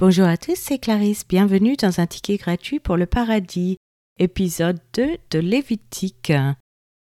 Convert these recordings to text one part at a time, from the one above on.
Bonjour à tous, c'est Clarisse. Bienvenue dans un ticket gratuit pour le paradis, épisode 2 de Lévitique.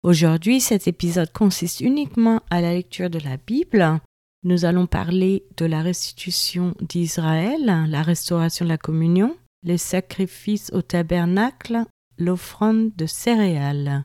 Aujourd'hui, cet épisode consiste uniquement à la lecture de la Bible. Nous allons parler de la restitution d'Israël, la restauration de la communion, les sacrifices au tabernacle, l'offrande de céréales.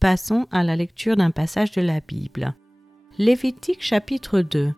Passons à la lecture d'un passage de la Bible. Lévitique chapitre 2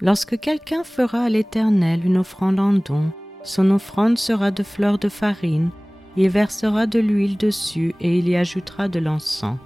Lorsque quelqu'un fera à l'Éternel une offrande en don, son offrande sera de fleurs de farine, il versera de l'huile dessus et il y ajoutera de l'encens.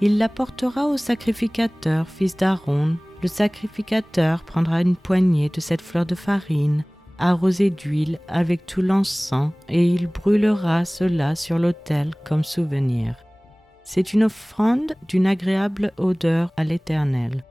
Il l'apportera au sacrificateur, fils d'Aaron. Le sacrificateur prendra une poignée de cette fleur de farine, arrosée d'huile avec tout l'encens, et il brûlera cela sur l'autel comme souvenir. C'est une offrande d'une agréable odeur à l'Éternel.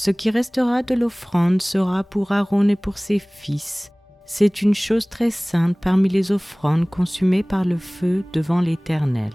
Ce qui restera de l'offrande sera pour Aaron et pour ses fils. C'est une chose très sainte parmi les offrandes consumées par le feu devant l'Éternel.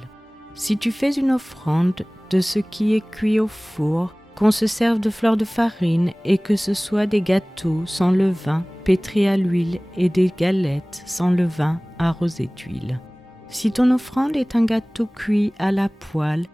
Si tu fais une offrande de ce qui est cuit au four, qu'on se serve de fleurs de farine et que ce soit des gâteaux sans levain pétris à l'huile et des galettes sans levain arrosées d'huile. Si ton offrande est un gâteau cuit à la poêle,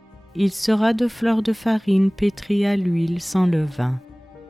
il sera de fleurs de farine pétries à l'huile sans levain.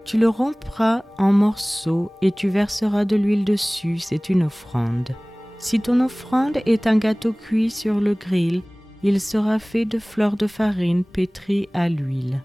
Tu le rompras en morceaux et tu verseras de l'huile dessus, c'est une offrande. Si ton offrande est un gâteau cuit sur le grill, il sera fait de fleurs de farine pétries à l'huile.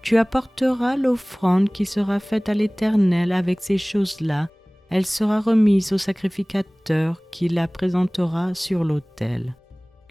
Tu apporteras l'offrande qui sera faite à l'Éternel avec ces choses-là. Elle sera remise au sacrificateur qui la présentera sur l'autel.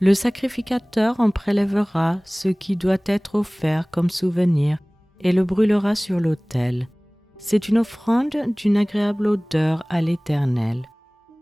Le sacrificateur en prélèvera ce qui doit être offert comme souvenir et le brûlera sur l'autel. C'est une offrande d'une agréable odeur à l'Éternel.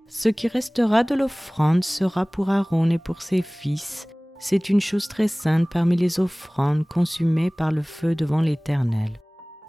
Ce qui restera de l'offrande sera pour Aaron et pour ses fils. C'est une chose très sainte parmi les offrandes consumées par le feu devant l'Éternel.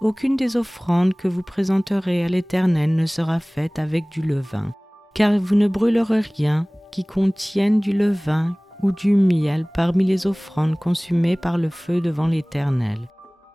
Aucune des offrandes que vous présenterez à l'Éternel ne sera faite avec du levain, car vous ne brûlerez rien qui contienne du levain ou du miel parmi les offrandes consumées par le feu devant l'Éternel.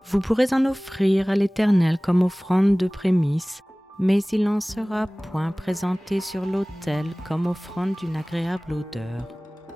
Vous pourrez en offrir à l'Éternel comme offrande de prémices, mais il n'en sera point présenté sur l'autel comme offrande d'une agréable odeur.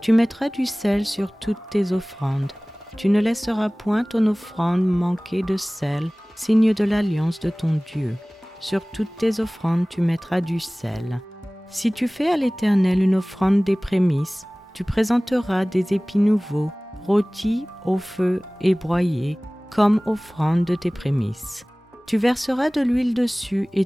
Tu mettras du sel sur toutes tes offrandes. Tu ne laisseras point ton offrande manquer de sel, signe de l'alliance de ton Dieu. Sur toutes tes offrandes tu mettras du sel. Si tu fais à l'Éternel une offrande des prémices, tu présenteras des épis nouveaux, rôtis au feu et broyés, comme offrande de tes prémices. Tu verseras de l'huile dessus et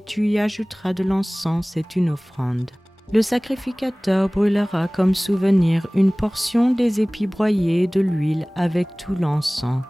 tu y ajouteras de l'encens, c'est une offrande. Le sacrificateur brûlera comme souvenir une portion des épis broyés de l'huile avec tout l'encens.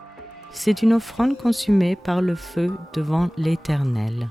C'est une offrande consumée par le feu devant l'Éternel.